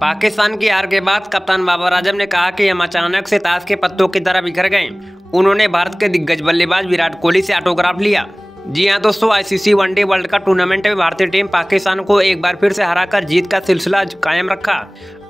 पाकिस्तान की हार के बाद कप्तान बाबर आज़म ने कहा कि हम अचानक से ताश के पत्तों की तरह बिखर गए। उन्होंने भारत के दिग्गज बल्लेबाज विराट कोहली से ऑटोग्राफ लिया। जी हाँ दोस्तों ICC one day world cup tournament में भारतीय टीम पाकिस्तान को एक बार फिर से हराकर जीत का सिलसिला कायम रखा।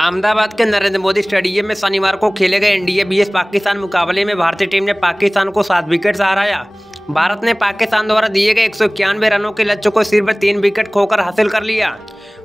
अहमदाबाद के नरेंद्र मोदी स्टेडियम में शनिवार को खेले गए इंडिया बीएस पाकिस्तान मुकाबले में भारतीय टीम ने पाकिस्तान को सात विकेट से हराया। भारत ने पाकिस्तान द्वारा दिए गए एक सौ इक्यानवे रनों के लक्ष्य को सिर्फ़ तीन विकेट खोकर हासिल कर लिया।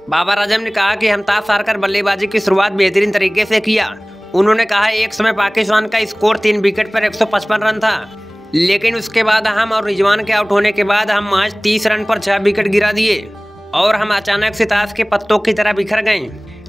बाबर आज़म ने कहा कि हम ताश हारकर बल्लेबाजी की शुरुआत बेहतरीन तरीके से किया। उन्होंने कहा, एक समय पाकिस्तान का स्कोर तीन विकेट पर 155 रन था। लेकिन उसके बाद हम और रिजवान के आउट होने के बाद हम आज तीस रन पर छह विकेट गिरा दिए और हम अचानक से ताश के पत्तों की तरह बिखर गए।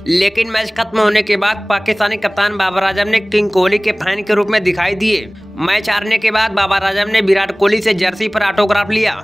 लेकिन मैच खत्म होने के बाद पाकिस्तानी कप्तान बाबर आज़म ने किंग कोहली के फ़ैन के रूप में दिखाई दिए। मैच हारने के बाद बाबर आज़म ने विराट कोहली से जर्सी पर ऑटोग्राफ लिया।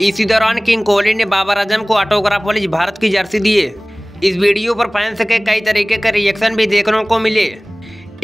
इसी दौरान किंग कोहली ने बाबर आज़म को ऑटोग्राफ वाली भारत की जर्सी दिए। इस वीडियो पर फैंस के कई तरीके के रिएक्शन भी देखने को मिले।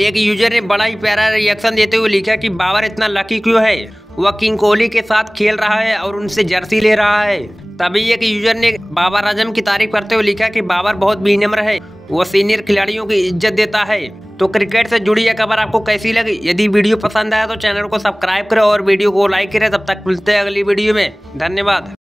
एक यूज़र ने बड़ा ही प्यारा रिएक्शन देते हुए लिखा कि बाबर इतना लकी क्यों है? वह किंग कोहली के साथ खेल रहा है और उनसे जर्सी ले रहा है। तभी एक यूज़र ने बाबर आज़म की तारीफ़ करते हुए लिखा कि बाबर बहुत विनम्र है वह सीनियर खिलाड़ियों की इज़्ज़त देता है। तो क्रिकेट से जुड़ी यह खबर आपको कैसी लगी? यदि वीडियो पसंद आया तो चैनल को सब्सक्राइब करें और वीडियो को लाइक करें। तब तक मिलते हैं अगली वीडियो में। धन्यवाद।